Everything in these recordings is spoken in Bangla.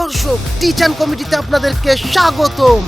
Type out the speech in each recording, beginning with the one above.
দর্শক টিচান কমিটিতে আপনাদেরকে স্বাগতম।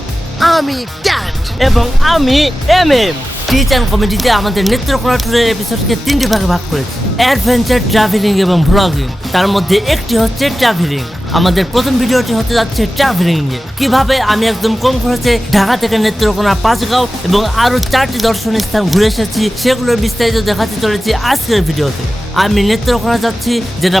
আমি ট্যাট এবং আমি এম এম টিচার কমিটিতে আমাদের নেত্রকোনা ট্যুরের এপিসোডকে তিনটি ভাগে ভাগ করেছি। অ্যাডভেঞ্চার ট্রাভেলিং এবং ভ্লগিং তার মধ্যে একটি হচ্ছে ট্রাভেলিং আমাদের প্রথম ভিডিওটি হতে যাচ্ছে ট্রাভেলিং নিয়ে কীভাবে আমি একদম কম খরচে ঢাকা থেকে নেত্রকোনা, পাঁচগাঁও এবং আরও চারটি দর্শনীয় স্থান ঘুরে এসেছি, সেগুলোর বিস্তারিত দেখাতে চলেছি আজকের ভিডিওতে। আমি নেত্রকোনা যাচ্ছি, যেটা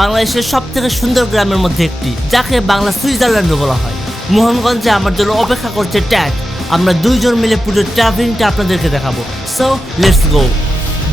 বাংলাদেশের সব থেকে সুন্দর গ্রামের মধ্যে একটি, যাকে বাংলা সুইজারল্যান্ড বলা হয়। মোহনগঞ্জে আমার জন্য অপেক্ষা করছে ট্যাগ। আমরা দুইজন মিলে পুরো ট্রাভেলিংটা আপনাদেরকে দেখাবো। সো লেটস গো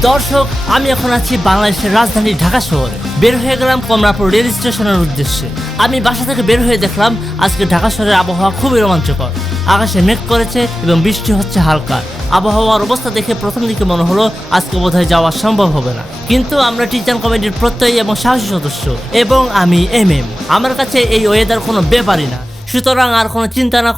দর্শক, আমি এখন আছি বাংলাদেশের রাজধানী ঢাকা শহরে। বের হয়ে গেলাম কমলাপুর রেল স্টেশনের উদ্দেশ্যে। আমি বাসা থেকে বের হয়ে দেখলাম আজকে ঢাকা শহরের আবহাওয়া খুবই রোমাঞ্চকর। আকাশে মেঘ করেছে এবং বৃষ্টি হচ্ছে হালকা। আবহাওয়ার অবস্থা দেখে প্রথম দিকে মনে হলো আজকে বোধহয় যাওয়া সম্ভব হবে না। কিন্তু আমরা টিচার কমিটির প্রত্যয়ী এবং সাহসী সদস্য এবং আমি এম এম আমার কাছে এই ওয়েদার কোনো ব্যাপারই না। সুতরাং আর কোনো চিন্তা না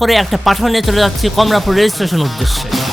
করে একটা পাঠান চলে যাচ্ছি কমলাপুর রেল উদ্দেশ্যে।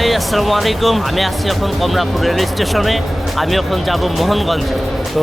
ভাই, আসসালামু আলাইকুম। আমি আছি এখন কমলাপুর রেল স্টেশনে। আমি এখন যাব মোহনগঞ্জে। তো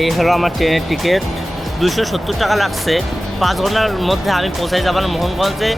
এই হলো আমার ট্রেনের টিকিট। দুশো সত্তর টাকা লাগছে। পাঁচ ঘণ্টার মধ্যে আমি পৌঁছে যাব মোহনগঞ্জে।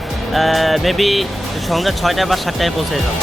মেবি সন্ধ্যা ছয়টায় বা সাতটায় পৌঁছে যাব।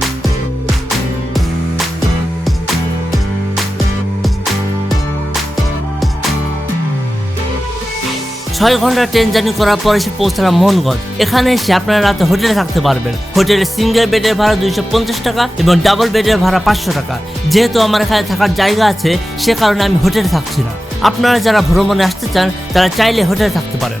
ছয় ঘণ্টা ট্রেন জার্নি করার পর এসে পৌঁছালাম মোহনগঞ্জ। এখানে এসে আপনারা রাতে হোটেলে থাকতে পারবেন। হোটেলে সিঙ্গেল বেডের ভাড়া দুইশো পঞ্চাশ টাকা এবং ডাবল বেডের ভাড়া পাঁচশো টাকা। যেহেতু আমার এখানে থাকার জায়গা আছে সে কারণে আমি হোটেলে থাকছি না। আপনারা যারা ভ্রমণে আসতে চান তারা চাইলে হোটেলে থাকতে পারেন।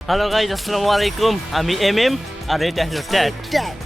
হ্যালো গাইজ আসসালামু আলাইকুম। আমি এম এম আর এটা হলো ট্যাট ট্যাট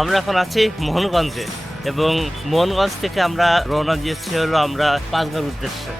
আমরা এখন আছি মোহনগঞ্জে এবং মোহনগঞ্জ থেকে আমরা রওনা দিয়েছি হলো আমরা পাঁচগাঁর উদ্দেশ্যে।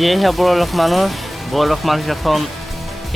ইয়ে হ্যাঁ বড় লোক মানুষ বড় লোক মানুষ এখন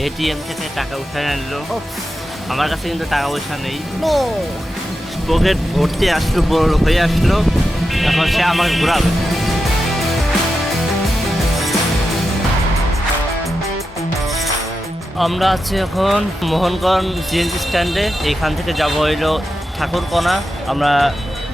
এটিএম থেকে টাকা উঠায় আনলো আমার কাছে কিন্তু টাকা পয়সা নেই। পকেট ভর্তি আসলো বড় লোক হয়ে আসলো এখন সে আমাকে ঘুরাবে। আমরা আছি এখন মোহনগঞ্জ জিএনজি স্ট্যান্ডে এইখান থেকে যাব হইল ঠাকুরকোনা। আমরা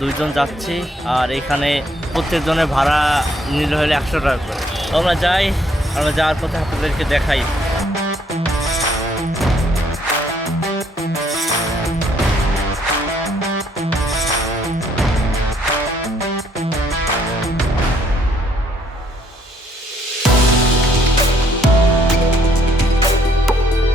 দুইজন যাচ্ছি আর এখানে প্রত্যেকজনের ভাড়া নিলে হলে একশো টাকা করে। আমরা যাই আমরা যাওয়ার পথে আপনাদেরকে দেখাই।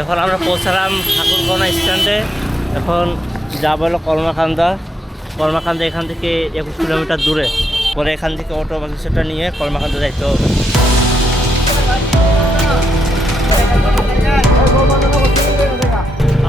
এখন আমরা পৌঁছালাম ঠাকুরগোনা স্ট্যান্ডে। এখন যা হলো কর্মাকান্দা কর্মাকান্দা এখান থেকে একুশ কিলোমিটার দূরে। পরে এখান থেকে অটো বা কিছুটা নিয়ে কর্মাকান্দা যাইতে হবে।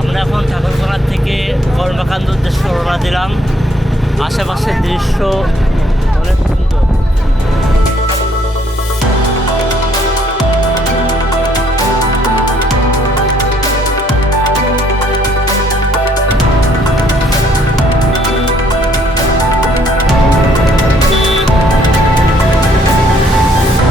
আমরা এখন ঠাকুরগোনার থেকে কর্মাকান্দ উদ্দেশ্যে রওনা দিলাম। আশেপাশের দৃশ্য অনেক সুন্দর।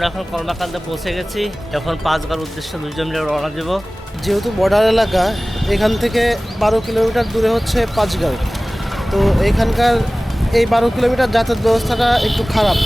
আমরা এখন কর্মাকান্দা পৌঁছে গেছি। এখন পাঁচগার উদ্দেশ্যে দুজন মিলে রওনা দেবো। যেহেতু বর্ডার এলাকা এখান থেকে বারো কিলোমিটার দূরে হচ্ছে পাঁচগাঁও। তো এখানকার এই বারো কিলোমিটার যাতায়াত ব্যবস্থাটা একটু খারাপ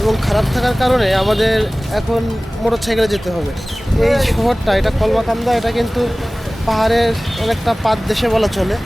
এবং খারাপ থাকার কারণে আমাদের এখন মোটর সাইকেলে যেতে হবে। এই শহরটা এটা কলমাকান্দা এটা কিন্তু পাহাড়ের অনেকটা পাদ দেশে বলা চলে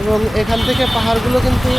এবং এখান থেকে পাহাড়গুলো কিন্তু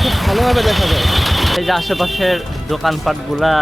খুব ভালোভাবে দেখা যায়। এই যে আশেপাশের দোকানপাটগুলা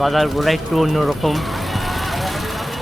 বাজারগুলা একটু অন্যরকম।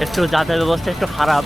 একটু যাতায়াত ব্যবস্থা একটু খারাপ।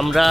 আমরা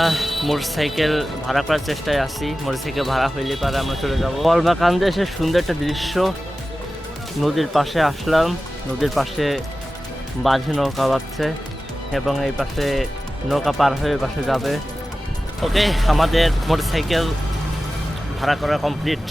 মোটরসাইকেল ভাড়া করার চেষ্টায় আছি। মোটরসাইকেল ভাড়া হইলে পারে আমরা চলে যাব। কলমাকান্দে এসে সুন্দর একটা দৃশ্য। নদীর পাশে আসলাম। নদীর পাশে বাঁধে নৌকা বাচ্ছে এবং এই পাশে নৌকা পার হয়ে পাশে যাবে। ওকে, আমাদের মোটরসাইকেল ভাড়া করা কমপ্লিট।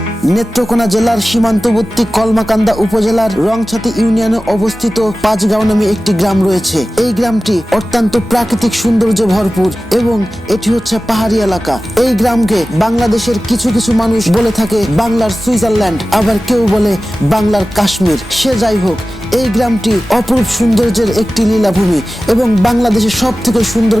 নেত্রকোনা জেলার সীমান্তবর্তী কলমাকান্দা উপজেলার রংছাতি ইউনিয়নে অবস্থিত পাঁচগাঁও নামে একটি গ্রাম রয়েছে। এই গ্রামটি অত্যন্ত প্রাকৃতিক সৌন্দর্যে ভরপুর এবং এটি হচ্ছে পাহাড়ি এলাকা। এই গ্রামকে বাংলাদেশের কিছু কিছু মানুষ বলে থাকে বাংলার সুইজারল্যান্ড, আবার কেউ বলে বাংলার কাশ্মীর। সে যাই হোক এই গ্রামটি অপরূপ সৌন্দর্যের একটি লীলাভূমি এবং বাংলাদেশের সব থেকে সুন্দর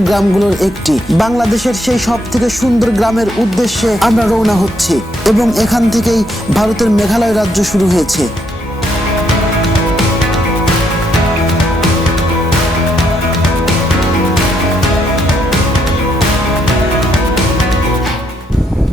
গ্রামগুলোর একটি। বাংলাদেশের সেই সব থেকে সুন্দর গ্রামের উদ্দেশ্যে আমরা রওনা হচ্ছি এবং এখান থেকেই ভারতের মেঘালয় রাজ্য শুরু হয়েছে।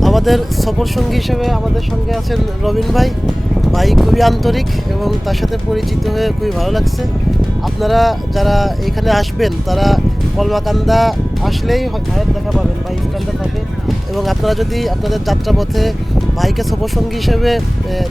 আমাদের সফর সঙ্গী হিসেবে আমাদের সঙ্গে আছেন রবিন ভাই। ভাই খুবই আন্তরিক এবং তার সাথে পরিচিত হয়ে খুবই ভালো লাগছে। আপনারা যারা এখানে আসবেন, তারা কলমাকান্দা আসলেই ভাইয়ের দেখা পাবেন, ভাই স্ট্যান্ডে থাকে। এবং আপনারা যদি আপনাদের যাত্রাপথে ভাইকে সঙ্গী হিসেবে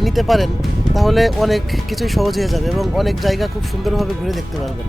নিতে পারেন, তাহলে অনেক কিছুই সহজ হয়ে যাবে এবং অনেক জায়গা খুব সুন্দরভাবে ঘুরে দেখতে পারবেন।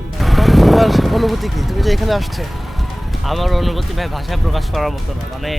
তোমার অনুভূতি কী? তুমি যে এখানে আসছে। আমার অনুভূতি ভাই ভাষায় প্রকাশ করার মতো না। মানে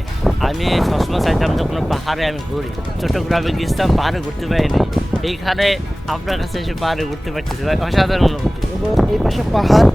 আমি সবসময় চাইতাম যে কোনো পাহাড়ে আমি ঘুরি। চট্টগ্রামে গেছিলাম পাহাড়ে ঘুরতে পারিনি। এইখানে আপনার কাছে এসে পাহাড়ে ঘুরতে পারতেছি ভাই। অসাধারণ অনুভূতি। এবং এই পাশে পাহাড়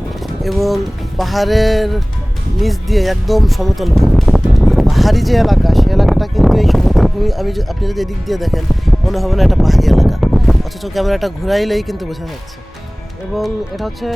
এবং পাহাড়ের নিচ দিয়ে একদম সমতল পাহাড়ি যে এলাকা সেই এলাকাটা কিন্তু এই সমতল ভূমি, আমি আপনি যদি এদিক দিয়ে দেখেন, মনে হবে না এটা পাহাড়ি এলাকা। অথচ ক্যামেরাটা ঘুরাইলেই কিন্তু বোঝা যাচ্ছে। এবং এটা হচ্ছে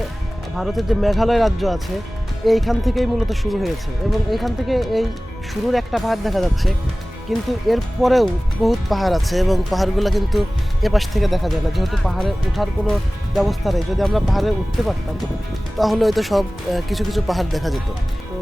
ভারতের যে মেঘালয় রাজ্য আছে এইখান থেকেই মূলত শুরু হয়েছে এবং এইখান থেকে এই শুরুর একটা পাহাড় দেখা যাচ্ছে, কিন্তু এর পরেও বহুত পাহাড় আছে এবং পাহাড়গুলো কিন্তু এপাশ থেকে দেখা যায় না। যেহেতু পাহাড়ে ওঠার কোনো ব্যবস্থা নেই, যদি আমরা পাহাড়ে উঠতে পারতাম, তাহলে হয়তো সব কিছু কিছু পাহাড় দেখা যেত। তো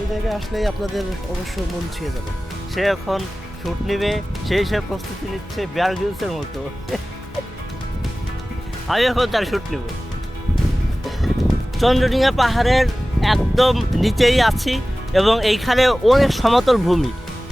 এই জায়গায় আসলেই আপনাদের অবশ্যই মন ছুঁয়ে যাবে। সে এখন শুট নেবে, সেই সব প্রস্তুতি নিচ্ছে বেয়ার গিলসের মতো। আমি এখন তার শুট নেব। চন্দ্রডিঙা পাহাড়ের একদম নিচেই আছি এবং এইখানে অনেক সমতল ভূমি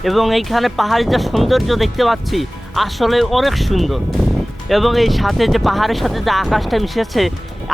এবং এইখানে পাহাড়ের যে সৌন্দর্য দেখতে পাচ্ছি আসলে অনেক সুন্দর। এবং এই সাথে যে পাহাড়ের সাথে যে আকাশটা মিশেছে,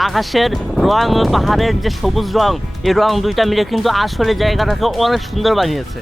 আকাশের রং ও পাহাড়ের যে সবুজ রং, এই রং দুইটা মিলে কিন্তু আসলে জায়গাটাকে অনেক সুন্দর বানিয়েছে।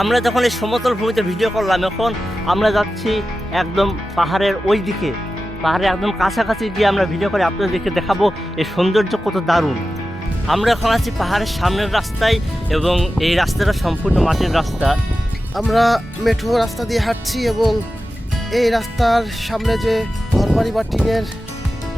আমরা যখন এই সমতল ভূমিতে ভিডিও করলাম, এখন আমরা যাচ্ছি একদম পাহাড়ের ওই দিকে পাহাড়ের একদম কাছাকাছি গিয়ে আমরা ভিডিও করে আপনাদেরকে দেখাবো এই সৌন্দর্য কত দারুণ। আমরা এখন আছি পাহাড়ের সামনের রাস্তায় এবং এই রাস্তাটা সম্পূর্ণ মাটির রাস্তা। আমরা মেঠো রাস্তা দিয়ে হাঁটছি এবং এই রাস্তার সামনে যে ঘরবাড়ি বা টিনের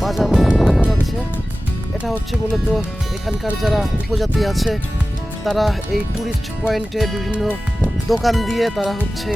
বাজার দেখা যাচ্ছে এটা হচ্ছে মূলত এখানকার যারা উপজাতি আছে তারা এই ট্যুরিস্ট পয়েন্টে বিভিন্ন দোকান দিয়ে তারা হচ্ছে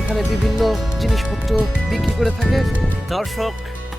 এখানে বিভিন্ন জিনিসপত্র বিক্রি করে থাকে। দর্শক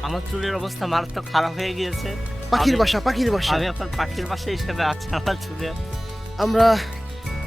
আমার চুলের অবস্থা মারাত্মক খারাপ হয়ে গিয়েছে। পাখির বাসা পাখির বাসা। আমি এখন পাখির বাসা হিসেবে আছি আমার চুলে আমরা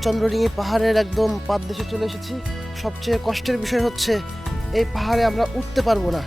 চন্দ্রডিঙি পাহাড়ের একদম পাদ দেশে চলে এসেছি। সবচেয়ে কষ্টের বিষয় হচ্ছে এই পাহাড়ে আমরা উঠতে পারব না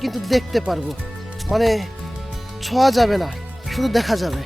কিন্তু দেখতে পারব। মানে ছোঁয়া যাবে না শুধু দেখা যাবে।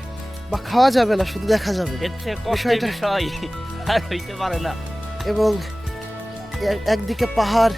বা খাওয়া যাবে না শুধু দেখা যাবে। বিষয়টা- আর হইতে পারে না। এবং একদিকে পাহাড়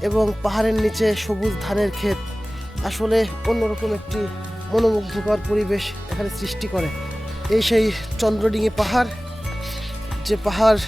এবং পাহাড়ের নিচে সবুজ ধানের ক্ষেত। আসলে অন্যরকম একটি মনোমুগ্ধকর পরিবেশ এখানে সৃষ্টি করে। এই সেই চন্দ্রডিঙি পাহাড়, যে পাহাড়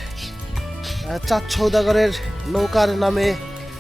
চাঁদ সৌদাগরের নৌকার নামে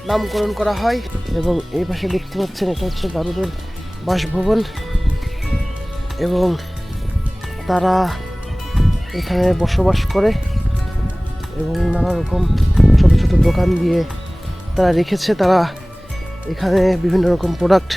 নামকরণ করা হয় এবং এই পাশে দেখতে পাচ্ছেন এটা হচ্ছে গারুদের বাসভবন এবং তারা এখানে বসবাস করে এবং নানা রকম ছোট ছোট দোকান দিয়ে তারা রেখেছে। তারা এখানে বিভিন্ন রকম প্রোডাক্ট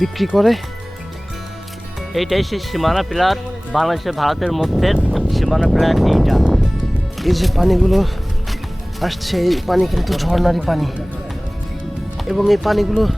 বিক্রি করে। এইটাই সেই সীমানা পিলার, বাংলাদেশের ভারতের মধ্যে সীমানা পিলার এইটা। এই যে পানিগুলো আসছে, এই পানি কিন্তু ঝর্নারই পানি। এবং এই পানিগুলো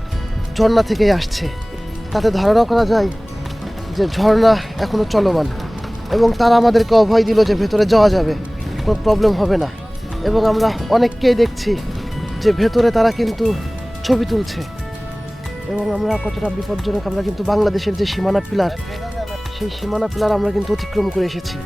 ঝর্ণা থেকেই আসছে। তাতে ধারণা করা যায় যে ঝর্ণা এখনও চলমান। এবং তারা আমাদেরকে অভয় দিল যে ভেতরে যাওয়া যাবে, কোনো প্রবলেম হবে না। এবং আমরা অনেককেই দেখছি যে ভেতরে তারা কিন্তু ছবি তুলছে। এবং আমরা কতটা বিপজ্জনক, আমরা কিন্তু বাংলাদেশের যে সীমানা পিলার, সেই সীমানা পিলার আমরা কিন্তু অতিক্রম করে এসেছি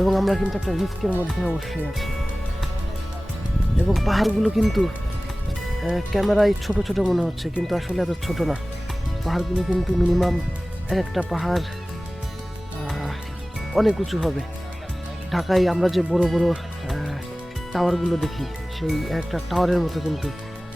এবং আমরা কিন্তু একটা রিস্কের মধ্যে অবশ্যই আছি। এবং পাহাড়গুলো কিন্তু ক্যামেরায় ছোট ছোট মনে হচ্ছে, কিন্তু আসলে এত ছোট না। পাহাড়গুলো কিন্তু মিনিমাম এক একটা পাহাড় অনেক উঁচু হবে। ঢাকায় আমরা যে বড় বড় টাওয়ারগুলো দেখি, সেই একটা টাওয়ারের মতো কিন্তু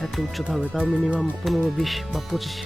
একটা উচ্চতা হবে, তাও মিনিমাম পনেরো বিশ বা পঁচিশ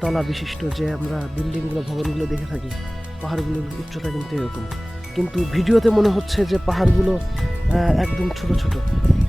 তলা বিশিষ্ট যে আমরা বিল্ডিংগুলো, ভবনগুলো দেখে থাকি, পাহাড়গুলোর উচ্চতা কিন্তু এরকম। কিন্তু ভিডিওতে মনে হচ্ছে যে পাহাড়গুলো একদম ছোট ছোট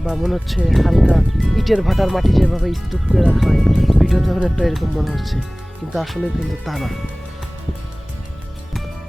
বা মনে হচ্ছে হালকা ইটের ভাটার মাটি যেভাবে স্তূপ করে রাখা হয়, ভিডিওতে অনেকটা এরকম মনে হচ্ছে, কিন্তু আসলে কিন্তু তা না।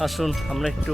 আসুন, আমরা একটু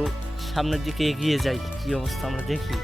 সামনের দিকে এগিয়ে যাই, কি অবস্থা আমরা দেখি।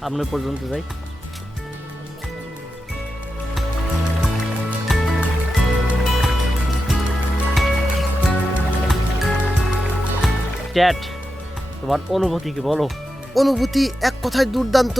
সামনে পর্যন্ত যাই। ড্যাড তোমার অনুভূতি কি বলো? অনুভূতি এক কথায় দুর্দান্ত।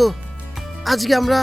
আজকে আমরা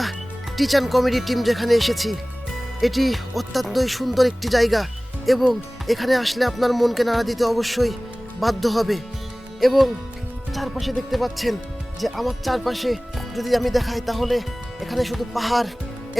টিচার কমেডি টিম যেখানে এসেছি, এটি অত্যন্তই সুন্দর একটি জায়গা এবং এখানে আসলে আপনার মনকে নাড়া দিতে অবশ্যই বাধ্য হবে। এবং চারপাশে দেখতে পাচ্ছেন যে আমার চারপাশে যদি আমি দেখাই তাহলে এখানে শুধু পাহাড়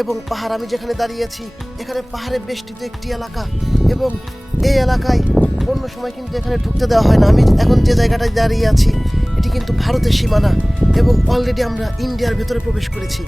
এবং পাহাড়, আমি যেখানে দাঁড়িয়ে আছি, এখানে পাহাড়ে বেষ্টিত একটি এলাকা এবং এই এলাকায় অন্য সময় কিন্তু এখানে ঢুকতে দেওয়া হয় না। আমি এখন যে জায়গাটায় দাঁড়িয়ে আছি এটি কিন্তু ভারতের সীমানা এবং অলরেডি আমরা ইন্ডিয়ার ভেতরে প্রবেশ করেছি।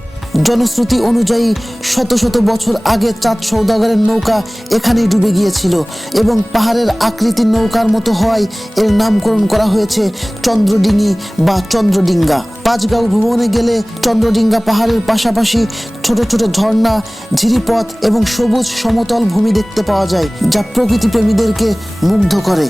জনশ্রুতি অনুযায়ী শত শত বছর আগে চাঁদ সৌদাগরের নৌকা এখানেই ডুবে গিয়েছিল এবং পাহাড়ের আকৃতির নৌকার মতো হওয়ায় এর নামকরণ করা হয়েছে চন্দ্রডিঙ্গি বা চন্দ্রডিঙ্গা। পাঁচগাঁও ভ্রমণে গেলে চন্দ্রডিঙ্গা পাহাড়ের পাশাপাশি ছোট ছোট ঝর্ণা ঝিরিপথ এবং সবুজ সমতল ভূমি দেখতে পাওয়া যায় যা প্রকৃতি প্রেমীদেরকে মুগ্ধ করে।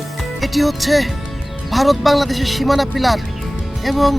এটি হচ্ছে ভারত বাংলাদেশের সীমানা পিলার। এবং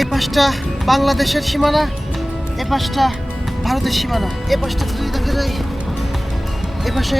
এই পাশটা বাংলাদেশের সীমানা, এ পাশটা ভারতের সীমানা। এ পাশটা যদি দেখা যায়, এ পাশে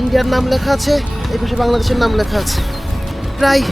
ইন্ডিয়ার নাম লেখা আছে এই পাশে বাংলাদেশের নাম লেখা আছে। প্রায়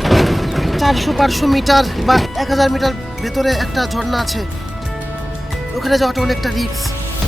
চারশো পাঁচশো মিটার বা এক হাজার মিটার ভেতরে একটা ঝর্ণা আছে। ওখানে যাওয়াটা অনেকটা রিস্ক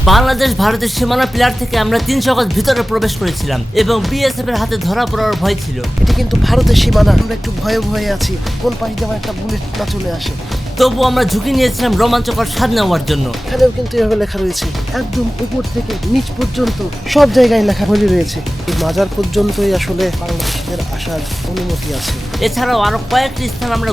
বাংলাদেশ ভারতের সীমানা পিলার থেকে আমরা তিনশো গজ ভিতরে প্রবেশ করেছিলাম এবং বিএসএফ এর হাতে ধরা পড়ার ভয় ছিল। এটি কিন্তু ভারতের সীমানা। আমরা একটু ভয়ে ভয়ে আছি। কোন পাশ দিয়ে আমার একটা বুলেট না চলে আসে? তবু আমরা ঝুঁকি নিয়েছিলাম রোমাঞ্চকর স্বাদ নেওয়ার জন্য। এখানেও কিন্তু এভাবে লেখা রয়েছে। একদম উপর থেকে নিচ পর্যন্ত সব জায়গায় লেখা হয়ে রয়েছে। এই মাজার পর্যন্তই আসলে বাংলাদেশের আসার অনুমতি আছে। এছাড়াও আরও কয়েকটি স্থান আমরা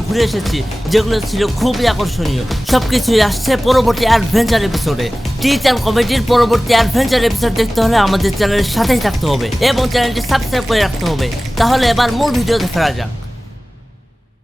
ঘুরে এসেছি যেগুলো ছিল খুবই আকর্ষণীয়। সবকিছুই আসছে পরবর্তী অ্যাডভেঞ্চার এপিসোডে টি চ্যানেল কমেডির পরবর্তী অ্যাডভেঞ্চার এপিসোড দেখতে হলে আমাদের চ্যানেলের সাথেই থাকতে হবে এবং চ্যানেলটি সাবস্ক্রাইব করে রাখতে হবে। তাহলে এবার মূল ভিডিও দেখা যাক।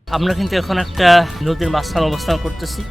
আমরা কিন্তু এখন একটা নদীর মাঝখানে অবস্থান করতেছি।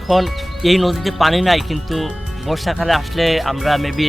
এখন এই নদীতে পানি নাই, কিন্তু বর্ষাকালে আসলে আমরা মেবি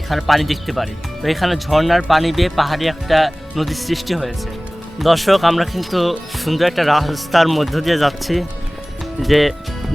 এখানে পানি দেখতে পারি। তো এখানে ঝর্ণার পানি বেয়ে পাহাড়ি একটা নদীর সৃষ্টি হয়েছে। দর্শক, আমরা কিন্তু সুন্দর একটা রাস্তার মধ্য দিয়ে যাচ্ছি যে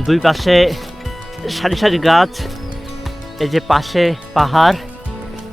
দুই পাশে সারি সারি গাছ এই যে পাশে পাহাড়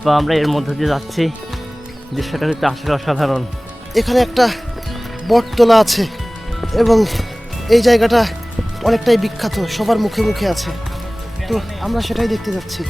তো আমরা এর মধ্য দিয়ে যাচ্ছি। দৃশ্যটা কিন্তু আসলে অসাধারণ। এখানে একটা বটতলা আছে এবং এই জায়গাটা অনেকটাই বিখ্যাত সবার মুখে মুখে আছে। তো আমরা সেটাই দেখতে যাচ্ছি।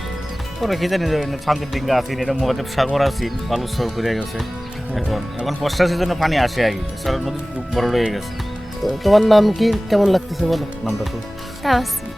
পরে কি জানি শান্তির ডিঙ্গা আছি এটা মহাদেব সাগর আছি বালু সর করে গেছে এখন। এখন বর্ষা সিজনে পানি আসে আগে সারা নদী খুব বড় হয়ে গেছে। তো তোমার নাম কি? কেমন লাগতেছে বলো? নামটা তো? তাবাসসুম।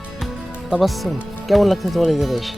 তাবাসসুম। কেমন লাগছে তোমার এই এসে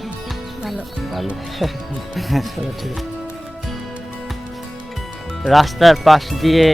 ভালো। ভালো। ঠিক রাস্তার পাশ দিয়ে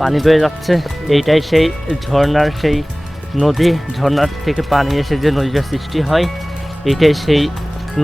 পানি বয়ে যাচ্ছে। এইটাই সেই ঝর্ণার সেই নদী। ঝর্ণার থেকে পানি এসে যে নদীটা সৃষ্টি হয় এইটাই সেই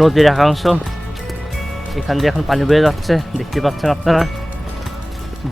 নদীর একাংশ। এখান দিয়ে এখন পানি বয়ে যাচ্ছে। দেখতে পাচ্ছেন আপনারা?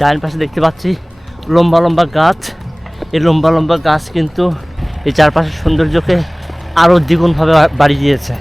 ডান পাশে দেখতে পাচ্ছি লম্বা লম্বা গাছ। এই লম্বা লম্বা গাছ কিন্তু এই চারপাশের সৌন্দর্যকে আরও দ্বিগুণভাবে বাড়িয়ে দিয়েছে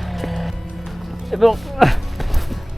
এবং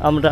আমরা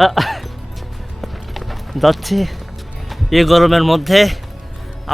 যাচ্ছি এই গরমের মধ্যে।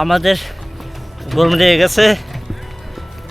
আমাদের গরম লেগে গেছে।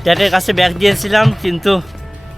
ট্যাটের কাছে ব্যাগ দিয়েছিলাম, কিন্তু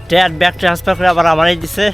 ট্যাট ব্যাগ ট্রান্সফার করে আবার আমারই দিছে।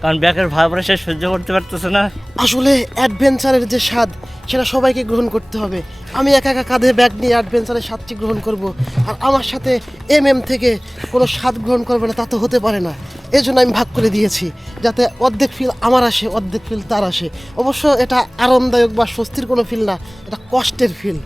কারণ ব্যাগের সে সহ্য করতে পারতেছে না। আসলে অ্যাডভেঞ্চারের যে স্বাদ সেটা সবাইকে গ্রহণ করতে হবে। আমি একা একা কাঁধে ব্যাগ নিয়ে অ্যাডভেঞ্চারের স্বাদটি গ্রহণ করব। আর আমার সাথে এম এম থেকে কোনো স্বাদ গ্রহণ করবে না তা তো হতে পারে না। এই জন্য আমি ভাগ করে দিয়েছি যাতে অর্ধেক ফিল আমার আসে অর্ধেক ফিল তার আসে। অবশ্য এটা আরামদায়ক বা স্বস্তির কোনো ফিল না এটা কষ্টের ফিল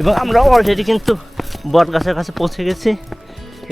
এবং আমরা অলরেডি কিন্তু বট গাছের কাছে পৌঁছে গেছি।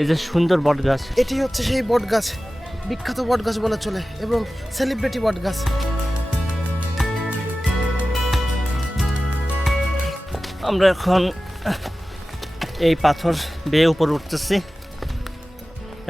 এই যে সুন্দর বট গাছ এটি হচ্ছে সেই বট গাছ বিখ্যাত বট গাছ বলা চলে এবং সেলিব্রিটি বট গাছ আমরা এখন এই পাথর বেয়ে উপরে উঠতেছি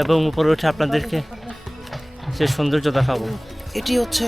এবং উপরে উঠে আপনাদেরকে সে সৌন্দর্য দেখাবো। এটি হচ্ছে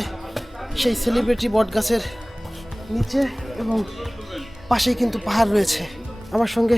সেই সেলিব্রিটি বট গাছের নিচে এবং পাশেই কিন্তু পাহাড় রয়েছে। আমার সঙ্গে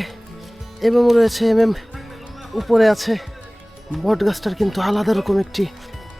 এমএমও রয়েছে, এমএম উপরে আছে। বট গাছটার কিন্তু আলাদা রকম একটি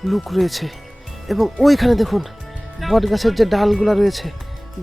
লুক রয়েছে। এবং ওইখানে দেখুন, বট গাছের যে ডালগুলা রয়েছে,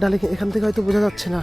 ডালে এখান থেকে হয়তো বোঝা যাচ্ছে না।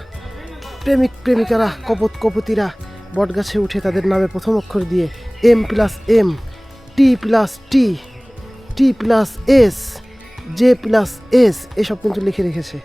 প্রেমিক প্রেমিকারা, কপত কপতিরা বট গাছে উঠে তাদের নামে প্রথম অক্ষর দিয়ে M plus M T plus T T plus S J plus S এসব কিন্তু লিখে রেখেছে।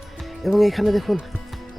এবং এখানে দেখুন,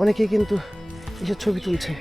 অনেকেই কিন্তু এসব ছবি তুলছে।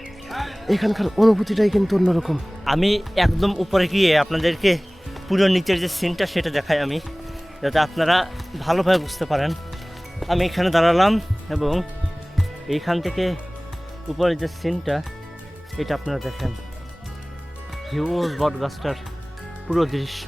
এখানকার অনুভূতিটাই কিন্তু অন্যরকম। আমি একদম উপরে গিয়ে আপনাদেরকে পুরো নিচের যে সিনটা সেটা দেখাই আমি, যাতে আপনারা ভালোভাবে বুঝতে পারেন। আমি এখানে দাঁড়ালাম এবং এইখান থেকে উপরের যে সিনটা এটা আপনারা দেখেন। হিউজ বট গাছটার পুরো দৃশ্য।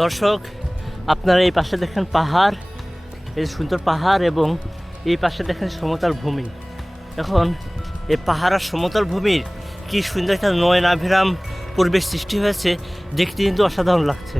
দর্শক, আপনারা এই পাশে দেখেন পাহাড়, এই সুন্দর পাহাড় এবং এই পাশে দেখেন সমতল ভূমি। এখন এই পাহাড় আর সমতল ভূমির কি সুন্দর একটা নয়নাভিরাম পরিবেশ সৃষ্টি হয়েছে, দেখতে কিন্তু অসাধারণ লাগছে।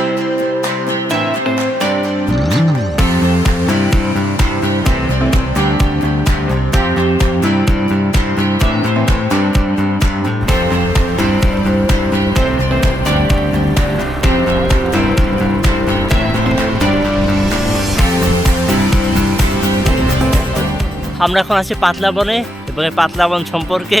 আমরা এখন আছি পাতলা বনে এবং এই পাতলা বন সম্পর্কে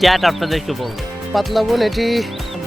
চ্যাট আপনাদেরকে বলব। পাতলা বন, এটি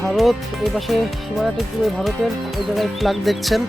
ভারত এই পাশে সীমানাটা পুরো ভারতের ওই জায়গায় ফ্ল্যাগ দেখছেন।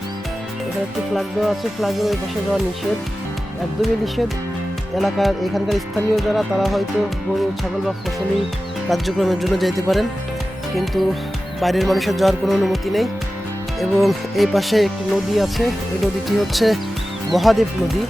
এখানে একটি ফ্ল্যাগ দেওয়া আছে ফ্ল্যাগের ওই পাশে যাওয়া নিষেধ, একদমই নিষেধ। এলাকার, এখানকার স্থানীয় যারা, তারা হয়তো গরু, ছাগল বা ফসলি কার্যক্রমের জন্য যেতে পারেন, কিন্তু বাইরের মানুষের যাওয়ার কোনো অনুমতি নেই। এবং এই পাশে একটি নদী আছে, এই নদীটি হচ্ছে মহাদেব নদী।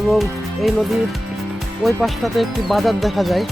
এবং এই নদীর ওই পাশটাতে একটি বাজার দেখা যায়।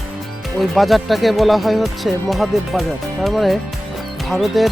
ওই বাজারটাকে বলা হয় হচ্ছে মহাদেব বাজার। তার মানে ভারতের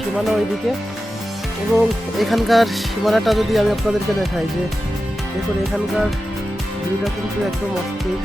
সীমানা ওইদিকে। এবং এখানকার সীমানাটা যদি আমি আপনাদেরকে দেখাই যে, দেখুন, এখানকার ভিউটা কিন্তু একদম অস্থির,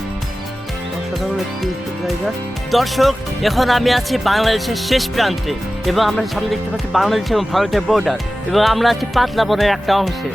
অসাধারণ একটি জায়গা। দর্শক, এখন আমি আছি বাংলাদেশের শেষ প্রান্তে এবং আমরা সামনে দেখতে পাচ্ছি বাংলাদেশ এবং ভারতের বর্ডার এবং আমরা আছি পাতলা বনের একটা অংশে।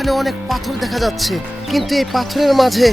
এখানে অনেক পাথর দেখা যাচ্ছে, কিন্তু এই পাথরের মাঝে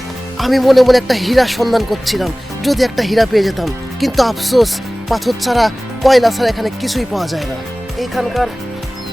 আমি মনে মনে একটা হীরা সন্ধান করছিলাম, যদি একটা হীরা পেয়ে যেতাম। কিন্তু আফসোস, পাথর ছাড়া কয়লা ছাড়া এখানে কিছুই পাওয়া যায় না। এইখানকার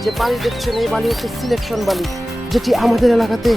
যে বালি দেখছেন, এই বালি হচ্ছে সিলেকশন বালি, যেটি আমাদের এলাকাতে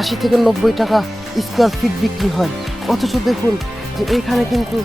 আশি থেকে নব্বই টাকা স্কোয়ার ফিট বিক্রি হয়। অথচ দেখুন যে এইখানে কিন্তু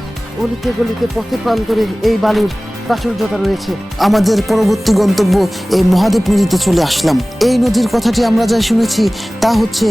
অলিতে গলিতে পথে প্রান্তরে এই বালুর প্রাচুর্যতা রয়েছে। আমাদের পরবর্তী গন্তব্য এই মহাদেব নদীতে চলে আসলাম। এই নদীর কথাটি আমরা যা শুনেছি তা হচ্ছে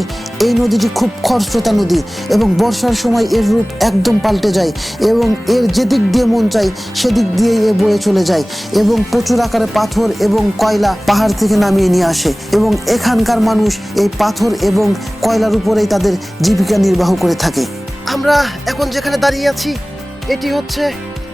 এই নদীটি খুব খরস্রোতা নদী এবং বর্ষার সময় এর রূপ একদম পাল্টে যায় এবং এর যেদিক দিয়ে মন চায় সেদিক দিয়েই এ বয়ে চলে যায় এবং প্রচুর আকারে পাথর এবং কয়লা পাহাড় থেকে নামিয়ে নিয়ে আসে এবং এখানকার মানুষ এই পাথর এবং কয়লার উপরেই তাদের জীবিকা নির্বাহ করে থাকে। আমরা এখন যেখানে দাঁড়িয়ে আছি এটি হচ্ছে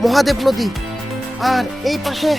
মহাদেব নদী। আর এই পাশে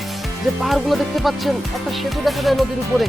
যে পাহাড়গুলো দেখতে পাচ্ছেন, একটা সেতু দেখা যায় নদীর উপরে।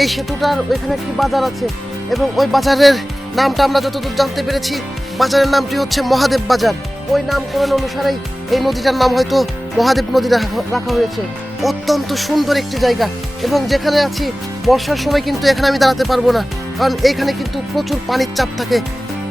এই সেতুটার ওইখানে একটি বাজার আছে এবং ওই বাজারের নামটা আমরা যতদূর জানতে পেরেছি, বাজারের নামটি হচ্ছে মহাদেব বাজার। ওই নামকরণ অনুসারেই এই নদীটার নাম হয়তো মহাদেব নদী রাখা হয়েছে। অত্যন্ত সুন্দর একটি জায়গা এবং যেখানে আছি, বর্ষার সময় কিন্তু এখানে আমি দাঁড়াতে পারব না, কারণ এইখানে কিন্তু প্রচুর পানির চাপ থাকে।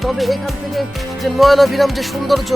তবে এখান থেকে যে নয়নাভিরাম যে সৌন্দর্য,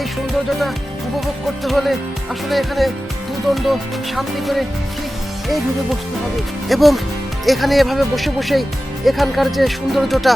এই সৌন্দর্যটা উপভোগ করতে হলে আসলে এখানে দুদণ্ড শান্তি করে ঠিক এইভাবে বসতে হবে। এবং এখানে এভাবে বসে বসেই এখানকার যে সৌন্দর্যটা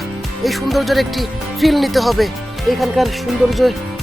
এই সৌন্দর্যের একটি ফিল নিতে হবে। এখানকার সৌন্দর্য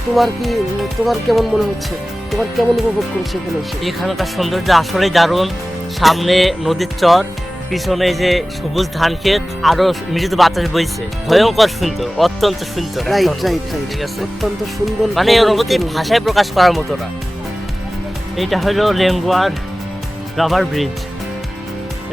তোমার কি তোমার কেমন মনে হচ্ছে? তোমার কেমন উপভোগ করছে এখানে এখানকার সৌন্দর্য আসলেই দারুণ। সামনে নদীর চর পিছনে যে সবুজ ধান ক্ষেত আরও মৃদু বাতাস বইছে। ভয়ঙ্কর সুন্দর অত্যন্ত সুন্দর। রাইট রাইট রাইট ঠিক আছে? অত্যন্ত সুন্দর মানে অনুভূতি ভাষায় প্রকাশ করার মতো না। এইটা হলো লেঙ্গুয়ার রাবার ব্রিজ।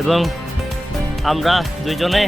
এবং আমরা দুইজনে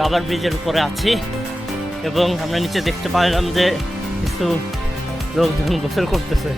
রাবার ব্রিজের উপরে আছি। এবং আমরা নিচে দেখতে পাইলাম যে কিছু লোকজন গোসল করতেছে।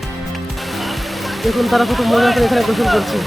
দেখুন তারা কত মজা করে এখানে গোসল করছে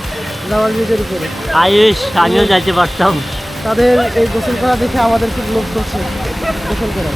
রাবার ব্রিজের উপরে। আয়ুষ আমিও যাইতে পারতাম। তাদের এই গোসল করা দেখে আমাদের খুব লোভ করছে গোসল করা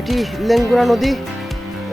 এটি লেঙ্গুরা নদী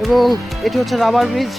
এবং এটি হচ্ছে রাবার ব্রিজ।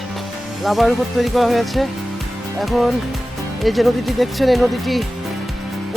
রাবারের উপর তৈরি করা হয়েছে। এখন এই যে নদীটি দেখছেন, এই নদীটি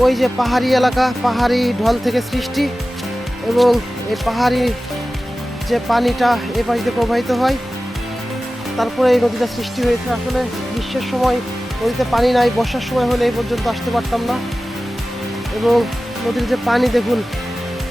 ওই যে পাহাড়ি এলাকা, পাহাড়ি ঢল থেকে সৃষ্টি এবং এই পাহাড়ি যে পানিটা এই পানিতে প্রবাহিত হয়, তারপরে এই নদীটা সৃষ্টি হয়েছে। আসলে গ্রীষ্মের সময় নদীতে পানি নাই, বর্ষার সময় হলে এই পর্যন্ত আসতে পারতাম না এবং নদীর যে পানি, দেখুন,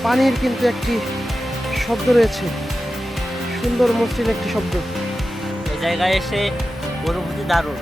পানির কিন্তু একটি শব্দ রয়েছে, সুন্দর মসৃণ একটি শব্দ। জায়গায় এসে অনুভূতি দারুণ।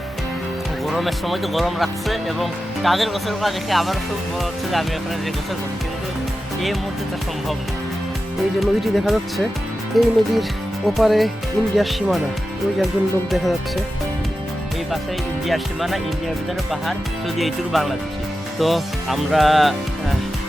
গরমের সময় তো গরম রাখছে এবং তাদের গোসল করা দেখে আমারও খুব মনে হচ্ছে যে আমি ওখানে যে গোসল করি কিন্তু এই মুহূর্তে তা সম্ভব না। এই যে নদীটি দেখা যাচ্ছে এই নদীর ওপারে ইন্ডিয়ার সীমানা ওই একজন লোক দেখা যাচ্ছে। এই পাশে ইন্ডিয়ার সীমানা ইন্ডিয়ার ভিতরে পাহাড় যদি এইটুকু বাংলাদেশি। তো আমরা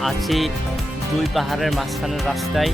আছি দুই পাহাড়ের মাঝখানের রাস্তায়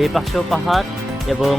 এই পাশেও পাহাড় এবং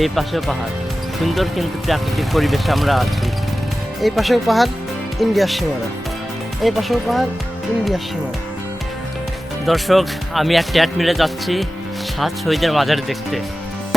এই পাশেও পাহাড়। সুন্দর কিন্তু প্রাকৃতিক পরিবেশে আমরা আছি। এই পাশেও পাহাড় ইন্ডিয়ার সীমানা। এই পাশেও পাহাড় ইন্ডিয়ার সীমানা। দর্শক আমি এক ট্যাট মিলে যাচ্ছি সাত শহীদের মাজার দেখতে।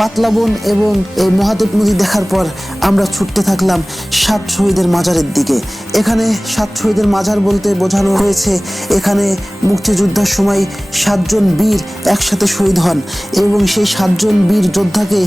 পাতলা বন এবং এই মহাদেব নদী দেখার পর আমরা ছুটতে থাকলাম সাত শহীদের মাজারের দিকে। এখানে সাত শহীদের মাজার বলতে বোঝানো হয়েছে, এখানে মুক্তিযুদ্ধের সময় সাতজন বীর একসাথে শহীদ হন এবং সেই সাতজন বীর যোদ্ধাকে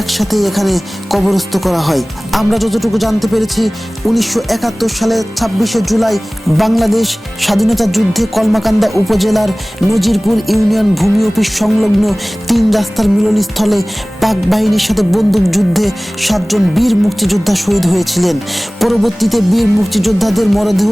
একসাথে এখানে কবরস্থ করা হয়। আমরা যতটুকু জানতে পেরেছি, উনিশশো একাত্তর সালে ছাব্বিশে জুলাই বাংলাদেশ স্বাধীনতা যুদ্ধে কলমাকান্দা উপজেলার নজিরপুর ইউনিয়ন ভূমি অফিস সংলগ্ন তিন রাস্তার মিলনস্থলে পাক বাহিনীর সাথে বন্দুক যুদ্ধে সাতজন বীর মুক্তিযোদ্ধা শহীদ হয়েছিলেন। পরবর্তীতে বীর মুক্তিযোদ্ধাদের মরদেহ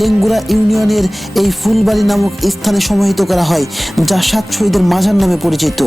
লেঙ্গুরা ইউনিয়নের এই ফুলবাড়ি নামক স্থানে সমাহিত করা হয়, যা সাত শহীদের মাজার নামে পরিচিত।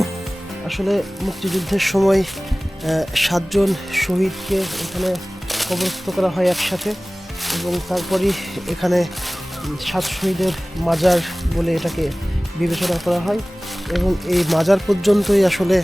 আসলে মুক্তিযুদ্ধের সময় সাতজন শহীদকে এখানে কবরস্থ করা হয় একসাথে এবং তারপরই এখানে সাত শহীদের মাজার বলে এটাকে বিবেচনা করা হয় এবং এই মাজার পর্যন্তই আসলে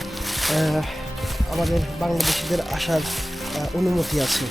আমাদের বাংলাদেশিদের আসার অনুমতি আছে।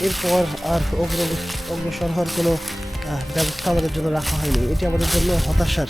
এরপর আর অগ্র- অগ্রসর হওয়ার কোনো ব্যবস্থা আমাদের জন্য রাখা হয়নি। এটি আমাদের জন্য হতাশার,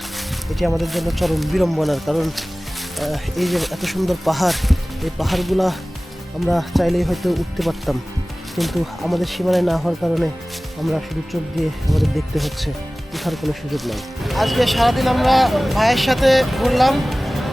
এটি আমাদের জন্য চরম বিড়ম্বনার কারণ এই যে এত সুন্দর পাহাড়, এই পাহাড়গুলা আমরা চাইলেই হয়তো উঠতে পারতাম। কিন্তু আমাদের সীমানায় না হওয়ার কারণে আমরা শুধু চোখ দিয়ে আমাদের দেখতে হচ্ছে, উঠার কোনো সুযোগ নেই। আজকে সারাদিন আমরা ভাইয়ের সাথে ঘুরলাম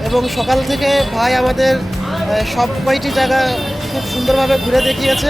এবং সকাল থেকে ভাই আমাদের সব কয়টি জায়গা খুব সুন্দরভাবে ঘুরে দেখিয়েছে।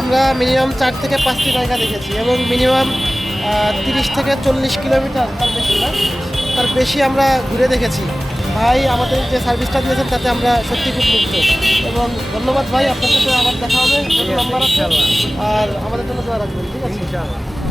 আমরা মিনিমাম চার থেকে পাঁচটি জায়গা দেখেছি এবং মিনিমাম তিরিশ থেকে চল্লিশ কিলোমিটার তার বেশি না তার বেশি আমরা ঘুরে দেখেছি। ভাই আমাদের যে সার্ভিসটা দিয়েছেন তাতে আমরা সত্যি খুব মুক্ত এবং ধন্যবাদ ভাই আপনার সাথে আবার দেখা হবে। আর আমাদের জন্য দোয়া রাখবেন ঠিক আছে?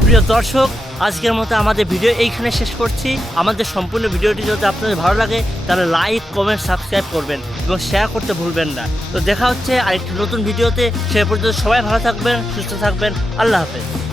প্রিয় দর্শক আজকের মতো আমাদের ভিডিও এইখানে শেষ করছি। আমাদের সম্পূর্ণ ভিডিওটি যদি আপনাদের ভালো লাগে তাহলে লাইক কমেন্ট সাবস্ক্রাইব করবেন। এবং শেয়ার করতে ভুলবেন না। তো দেখা হচ্ছে আরেকটি নতুন ভিডিওতে সে পর্যন্ত সবাই ভালো থাকবেন, সুস্থ থাকবেন। আল্লাহ হাফেজ।